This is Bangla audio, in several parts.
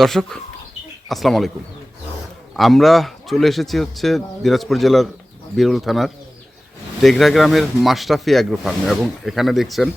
দর্শক আসসালামু আলাইকুম। আমরা চলে এসেছি হচ্ছে দিনাজপুর জেলার বিরুল থানার টেগরা গ্রামের মাস্টাফি অ্যাগ্রো ফার্মে এবং এখানে দেখছেন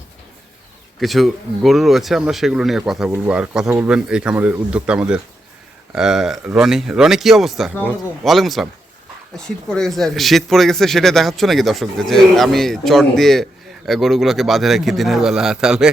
কিছু গরু রয়েছে আমরা সেগুলো নিয়ে কথা বলব। আর কথা বলবেন এই খামারের উদ্যোক্তা আমাদের রনি। রনি কি অবস্থা? ওয়ালাইকুম আসসালাম। শীত পড়ে গেছে শীত পড়ে গেছে সেটা দেখাচ্ছ নাকি দর্শকদের যে আমি চট দিয়ে গরুগুলোকে বাঁধে রাখি দিনের বেলা তাহলে?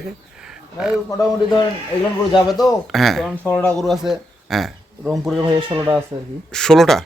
মোটামুটি ধরেন এগুলো গরু যাবে তো? হ্যাঁ। কারণ ষোলোটা গরু আছে। হ্যাঁ। রংপুরের ভাইয়ের ষোলোটা আছে আর কি। ষোলোটা?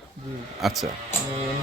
আচ্ছা।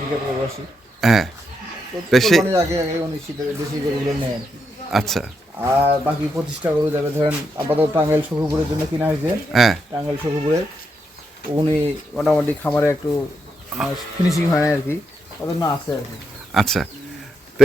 প্রবাসী। হ্যাঁ। আগে আচ্ছা। আর বাকি পঁচিশটা গরু যাবে ধরেন আপাতত টাঙ্গাইল সখুপুরের জন্য কিনা হয়েছে। হ্যাঁ। টাঙ্গাইল সখুপুরের। উনি মোটামুটি খামারে একটু ফিনিশিং হয় না আর কি। ওদের জন্য আছে আর কি। আচ্ছা। তো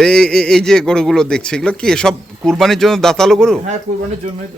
এই যে গরুগুলো দেখছি এগুলো কি সব কুরবানির জন্য দাঁতালো গরু? হ্যাঁ কুরবানির জন্যই তো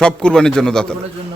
সব কুরবানির জন্য দাঁতালো। জন্য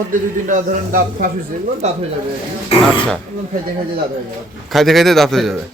মধ্যে দুই তিনটা ধরেন দাঁত ফাঁস হয়েছে এগুলো দাঁত হয়ে যাবে। আচ্ছা। খাইতে খাইতে দাঁত হয়ে যাবে। খাইতে খাইতে দাঁত হয়ে যাবে।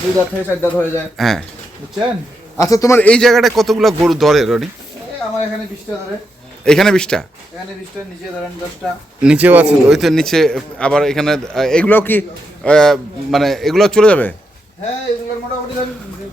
দুই দাঁত থেকে চার দাঁত হয়ে যায়। হ্যাঁ। বুঝছেন? আচ্ছা তোমার এই জায়গাটায় কতগুলো গরু ধরে রনি? আমার এখানে বিশটা ধরে। এখানে বিশটা? এখানে বিশটা নিচে ধরেন দশটা। নিচেও আছে ওই তো নিচে আবার এখানে এগুলো কি মানে এগুলো চলে যাবে? হ্যাঁ এগুলোর মোটামুটি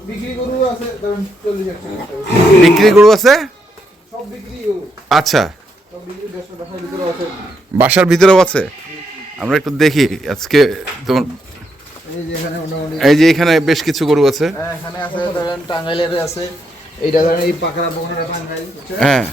বিক্রি গরু আছে ধরেন চল্লিশ বিক্রি গরু আছে? সব বিক্রি আচ্ছা। বাসার ভিতরেও আছে? আমরা একটু দেখি আজকে তোমার এই যে এখানে বেশ কিছু গরু আছে। হ্যাঁ, এখানে আছে ধরেন টাঙ্গাইলের আছে এইটা ধরেন এই পাকড়া বকড়া টাঙ্গাইল হ্যাঁ।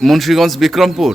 মুন্সিগঞ্জ বিক্রমপুর।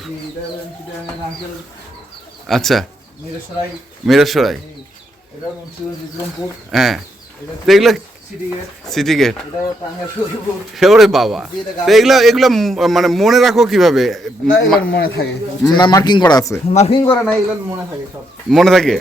আচ্ছা। মিরসরাই। বিক্রমপুর হ্যাঁ। তো এগুলো সিটি গেট। ওরে বাবা। তো এগুলো এগুলো মানে মনে রাখো কীভাবে? না মনে থাকে। না মার্কিং করা আছে? মার্কিং করে না এগুলো মনে থাকে সব। মনে থাকে?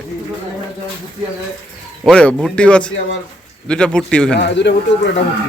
ওরে ভুট্টিও আছে। দুইটা ভুট্টি ওখানে। হ্যাঁ, ভুট্টি উপরে একটা ভুট্টি।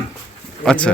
আচ্ছা।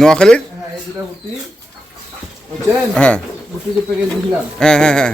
নোয়াখালীর? হ্যাঁ। হ্যাঁ হ্যাঁ হ্যাঁ।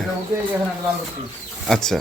আচ্ছা।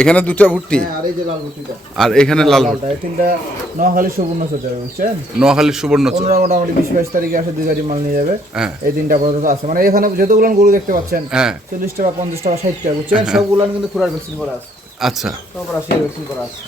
এখানে দুটা ভুট্টি? আর এই যে লাল ভুট্টিটা আর এখানে লাল নোয়াখালী সুবর্ণ বুঝছেন? ওনারা মোটামুটি বিশ বাইশ তারিখে আসে দুই গাড়ি মাল নিয়ে যাবে। হ্যাঁ। এই তিনটা আপাতত আছে। মানে এখানে যতগুলো গরু দেখতে পাচ্ছেন চল্লিশ টাকা পঞ্চাশ টাকা ষাট টাকা বুঝছেন? সবগুলো কিন্তু খুরার ভ্যাকসিন করা আছে। আচ্ছা।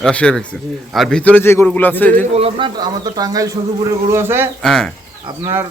রাশিয়ার ভ্যাকসিন আর ভিতরে যে গরুগুলো আছে বললাম না আমার তো টাঙ্গাইল শ্বশুরপুরের গরু আছে। হ্যাঁ। আপনার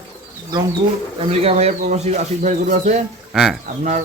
রংপুর আমেরিকা ভাইয়ের প্রবাসী আশিক ভাই গরু আছে। হ্যাঁ। আপনার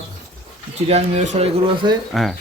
চিরাং মিরেশ্বরের গরু আছে। হ্যাঁ।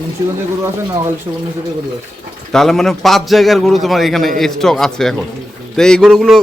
মুন্সিগঞ্জের গরু আছে নোয়াখালী সুবর্ণচরের গরু আছে। তাহলে মানে পাঁচ জায়গার গরু তোমার এখানে স্টক আছে এখন। তো এই গরুগুলো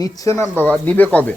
নিচ্ছে না বাবা নিবে কবে?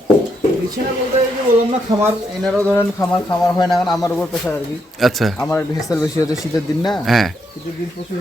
বিছানা বলতে এই যে বললাম না খামার এনারও ধরেন খামার খামার হয় না কারণ আমার উপর পেশা আর কি। আচ্ছা। আমার একটু হেসাল বেশি হচ্ছে শীতের দিন না। হ্যাঁ। শীতের দিন প্রচুর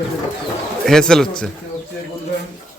হেসেল হচ্ছে।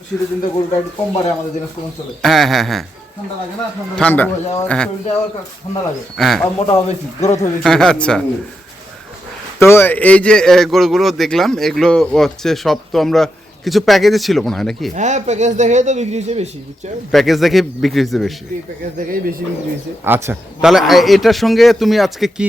শীতের দিন তো গরুটা একটু কম বাড়ে আমাদের দিনাজপুর অঞ্চলে। হ্যাঁ হ্যাঁ হ্যাঁ। ঠান্ডা হয়ে। হ্যাঁ। আচ্ছা। তো এই যে গরুগুলো দেখলাম এগুলো হচ্ছে সব তো আমরা কিছু প্যাকেজে ছিল মনে হয় নাকি? হ্যাঁ প্যাকেজ দেখেই তো বিক্রি হচ্ছে বেশি প্যাকেজ দেখে বিক্রি হচ্ছে বেশি। প্যাকেজ দেখেই বেশি বিক্রি হচ্ছে আচ্ছা। তাহলে এটার সঙ্গে তুমি আজকে কি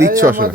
দিচ্ছ আসলে?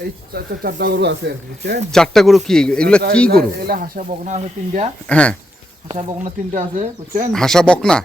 এই চার- চার- চারটা গরু আছে চারটা গরু কি? এগুলো কি গরু? এগুলা হাসা বকনা আছে তিনটা। হ্যাঁ। হাসা বকনা তিনটা আছে বুঝছেন? হাসা বকনা?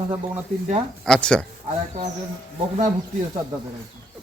হাসা বকনা তিনটা। আচ্ছা। আর একটা আছে বকনা আছে চার দাঁতের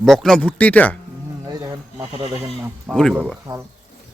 বকনা ভুট্টিটা? এই দেখেন মাথাটা দেখেন না। ওরে বাবা।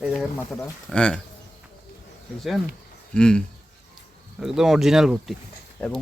এই দেখেন মাথাটা। হ্যাঁ। বুঝছেন? হুম। একদম অরিজিনাল ভর্তি এবং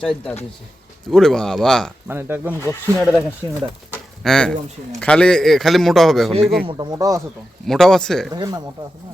চার দাঁত হয়েছে। ওরে বাবা। মানে এটা একদম সিংহাটা দেখেন সিংহাটা। হ্যাঁ। খালি খালি মোটা হবে এখন মোটা মোটাও আছে তো। মোটাও আছে? দেখেন না মোটা আছে না?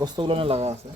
গোস্তগুলো লাগা আছে।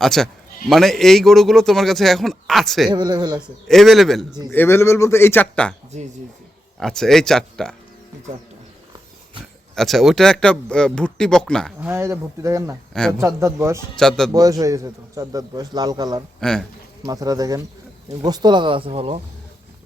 আচ্ছা মানে এই গরুগুলো তোমার কাছে এখন আছে? অ্যাভেলেবেল আছে। এভেলেবেল এভেলেবেল বলতে এই চারটা? জি জি জি। আচ্ছা এই চারটা। চারটা। আচ্ছা ওইটা একটা ভুট্টি বকনা? হ্যাঁ এটা ভর্তি দেখেন না? হ্যাঁ, চার দাঁত বয়স। চার দাঁত বয়স। হয়ে গেছে তো চার দাঁত বয়স লাল কালার। হ্যাঁ। মাথাটা দেখেন। গোস্ত লাগা আছে ভালো।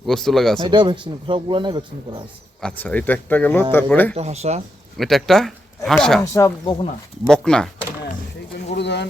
গোস্ত লাগা আছে। এটাও ভ্যাকসিন সবগুলো না ভ্যাকসিন করা আছে। আচ্ছা এটা একটা গেল হ্যাঁ, তারপরে? এটা হাসা। এটা একটা হাসা। হাসা বকনা। বকনা। হ্যাঁ সেই গরু ধরেন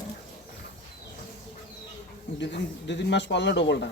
দুই তিন মাস পাললে ডবলটা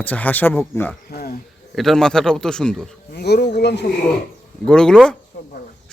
আচ্ছা হাসা বকনা হ্যাঁ। এটার মাথাটাও তো সুন্দর। গরু গুলান সব গরু গরুগুলো?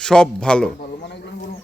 সব ভালো। ভালো। ভালো মানে এগুলো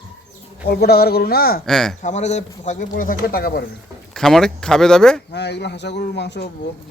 অল্প টাকার গরু না? হ্যাঁ। খামারে যায় থাকবে পরে থাকবে টাকা পারবে। খামারে খাবে দাবে? হ্যাঁ এগুলো হাঁসা গরুর মাংস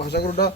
হাঁসা গরুটা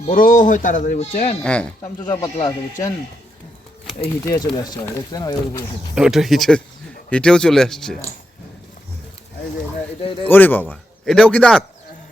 বড় হয় তাড়াতাড়ি বুঝছেন? হ্যাঁ। চামচা পাতলা আছে বুঝছেন? এই হিটে চলে আসছে দেখছেন। ওটা হিটে হিটেও চলে আসছে। ওরে বাবা এটাও কি দাঁত?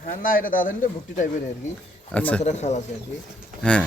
হ্যাঁ না এটা ভুট্টি টাইপের আর কি। আচ্ছা। আছে আর কি। হ্যাঁ।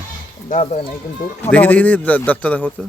দাঁত নাই কিন্তু দেখি দেখি দেখি দাঁতটা দেখো তো।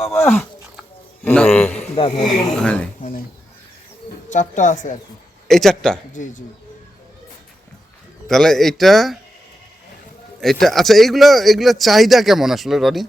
বাবা না। দাঁত নাই। নাই। নাই। চারটা আছে আর কি। এই চারটা? জি জি। তাহলে এইটা এটা আচ্ছা এইগুলো এগুলো চাহিদা কেমন আসলে রনি?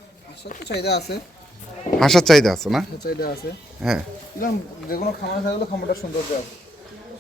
তো চাহিদা আছে। হাঁসার চাহিদা আছে না? চাহিদা আছে। হ্যাঁ। যে কোনো খামার থাকলে খামারটা সৌন্দর্য আছে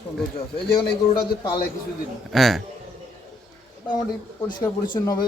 সৌন্দর্য আছে। এই এই গরুটা যে পালে কিছুদিন। হ্যাঁ। মোটামুটি পরিষ্কার পরিচ্ছন্ন হবে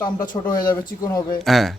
চামড়া ছোট হয়ে যাবে চিকন হবে। হ্যাঁ।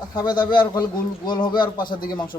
আর খাবে দাবে আর খালি গোল গোল হবে আর পাশের দিকে মাংস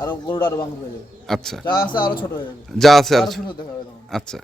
আর গরুটা আরও হয়ে যাবে। আচ্ছা। যা আছে আরও ছোট হয়ে যাবে। যা আছে আর দেখা যাবে আচ্ছা।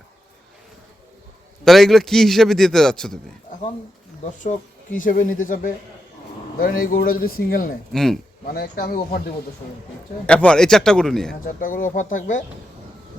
তাহলে এগুলো কি হিসেবে দিতে যাচ্ছ তুমি? এখন দর্শক কি হিসেবে নিতে চাবে? ধরেন এই গরুটা যদি সিঙ্গেল নেয় হুম। মানে একটা আমি অফার দেবো বুঝছেন এরপর এই চারটা গরু নিয়ে? হ্যাঁ, চারটা গরু অফার থাকবে।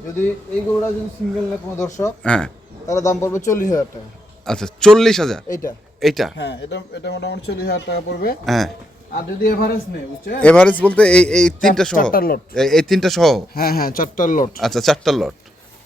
যদি এই গরুটা যদি সিঙ্গেল নেয় কোনো দর্শক হ্যাঁ। তাহলে দাম পড়বে চল্লিশ হাজার টাকা। আচ্ছা চল্লিশ হাজার? এইটা। এইটা? হ্যাঁ এটা এটা মোটামুটি চল্লিশ হাজার টাকা পড়বে। হ্যাঁ। আর যদি এভারেজ নেয় বুঝছেন? এভারেজ বলতে এই এই তিনটা সহ? চারটা লট। এই- তিনটা সহ? হ্যাঁ হ্যাঁ চারটার লট আচ্ছা চারটা লট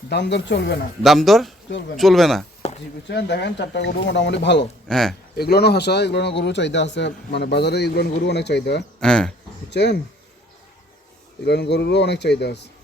দাম দর চলবে না। দাম দর? চলবে না। চলবে না। জি বুঝছেন? দেখেন চারটা গরু মোটামুটি ভালো। হ্যাঁ। এগুলো না হাসা এগুলো না গরু চাহিদা আছে। মানে বাজারে এগুলো গরু অনেক চাহিদা। হ্যাঁ। বুঝছেন? এগুলো গরুরও অনেক চাহিদা আছে।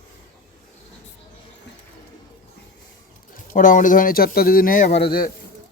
মোটামুটি ধরেন এই চারটা যদি নেই এবারে যে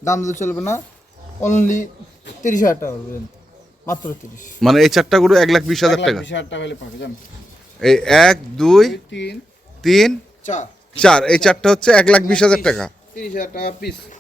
দাম তো চলবে না। অনলি তিরিশ হাজার টাকা পাবেন মাত্র তিরিশ। মানে এই চারটা গরু এক লাখ বিশ হাজার টাকা? বিশ হাজার টাকা হলে পাবে জান এই এক দুই তিন তিন চার। চার। এই চারটা হচ্ছে এক লাখ বিশ হাজার টাকা।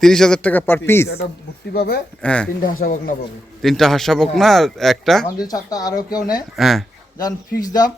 তিরিশ হাজার টাকা পার পিস একটা ভর্তি পাবে হ্যাঁ। তিনটে হাসা বকনা পাবে। তিনটা হাসাবক না আর একটা। যদি চারটা আরও কেউ নেয় হ্যাঁ। যান ফিক্স দাম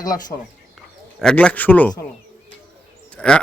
এক লাখ ষোলো। এক লাখ ষোলো? ষোলো।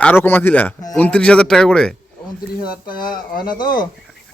আরও কমা দিলা উনত্রিশ হাজার টাকা করে? উনত্রিশ হাজার টাকা হয় না তো?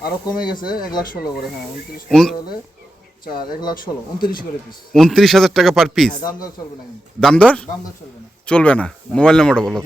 আরও কমে গেছে এক লাখ ষোলো করে হ্যাঁ উনত্রিশ উন- চার এক লাখ ষোলো উনত্রিশ করে পিস উনত্রিশ হাজার টাকা পার পিস দাম দর চলবে না দাম দর? দাম দর চলবে না। চলবে না। মোবাইল নাম্বারটা বলো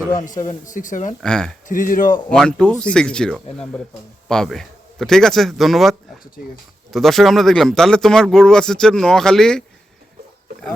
সেভেন হ্যাঁ। Three zero one two six zero. এই নাম্বারে পাবে। পাবে। তো ঠিক আছে ধন্যবাদ। আচ্ছা ঠিক আছে। তো দর্শক আমরা দেখলাম তাহলে তোমার গরু আছে নোয়াখালী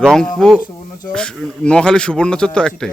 রংপুর নোয়াখালী সুবর্ণচর তো একটাই।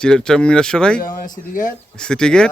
চিরাচর মিরাসরাই সিটি গেট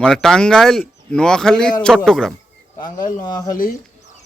মানে টাঙ্গাইল নোয়াখালী চট্টগ্রাম। টাঙ্গাইল নোয়াখালী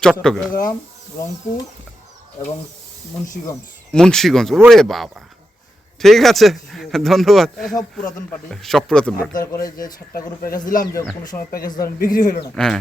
চট্টগ্রাম। রংপুর এবং মুন্সিগঞ্জ। মুন্সিগঞ্জ। ওরে বাবা। ঠিক আছে ধন্যবাদ। সব পুরাতন পার্টি। সব পুরাতন পার্টি। করে যে সাতটা গরু প্যাকেজ দিলাম যে কোনো সময় প্যাকেজ ধরেন বিক্রি হলো না। হ্যাঁ।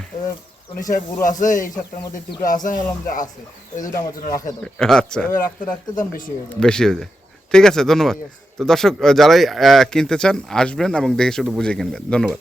উনি সাহেব গরু আছে এই সাতটার মধ্যে দুটো আছে আমি বললাম যে আছে। এই দুটো আমার জন্য রাখে দাও। আচ্ছা। এবার রাখতে রাখতে দাম বেশি হয়ে যায়। বেশি হয়ে যায়। ঠিক আছে ধন্যবাদ। তো দর্শক যারাই আহ, কিনতে চান আসবেন এবং দেখে শুধু বুঝে কিনবেন। ধন্যবাদ।